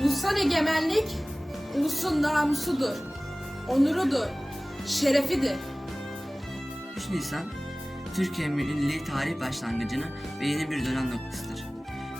Ulusal egemenlik ulusun namusudur, onurudur, şerefidir. 3 Nisan, Türkiye Milli Tarih başlangıcını ve yeni bir dönem noktasıdır.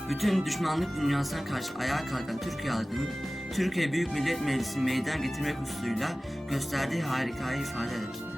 Bütün düşmanlık dünyasına karşı ayağa kalkan Türkiye halkının Türkiye Büyük Millet Meclisi'ni meydan getirmek hususuyla gösterdiği harikayı ifade eder.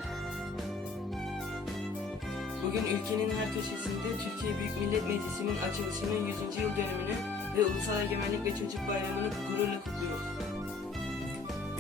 Bugün ülkenin her köşesinde Türkiye Büyük Millet Meclisi'nin açılışının 100. yıl dönümünü ve Ulusal Egemenlik ve Çocuk Bayramı'nı gururla kutluyoruz.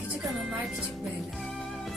Küçük hanımlar, küçük beyler.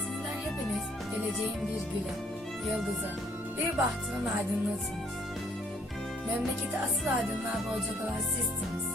Sizler hepiniz geleceğin bir gülü, yıldızı, bir bahtının aydınlığısınız. Memleketi asıl aydınlığa boğacak olan sizsiniz.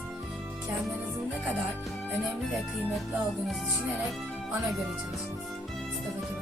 Kendinizin ne kadar önemli ve kıymetli olduğunuzu düşünerek ona göre çalışınız. Mustafa.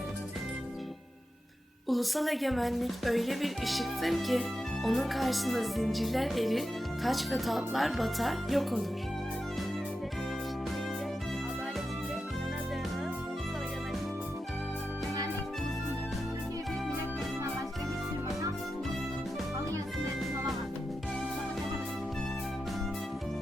Ulusal egemenlik öyle bir ışıktır ki onun karşısında zincirler erir, taç ve tahtlar batar, yok olur.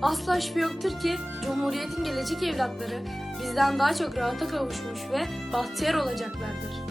Asla şüphe yoktur ki Cumhuriyet'in gelecek evlatları bizden daha çok rahata kavuşmuş ve bahtiyar olacaklardır.